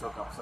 soak up.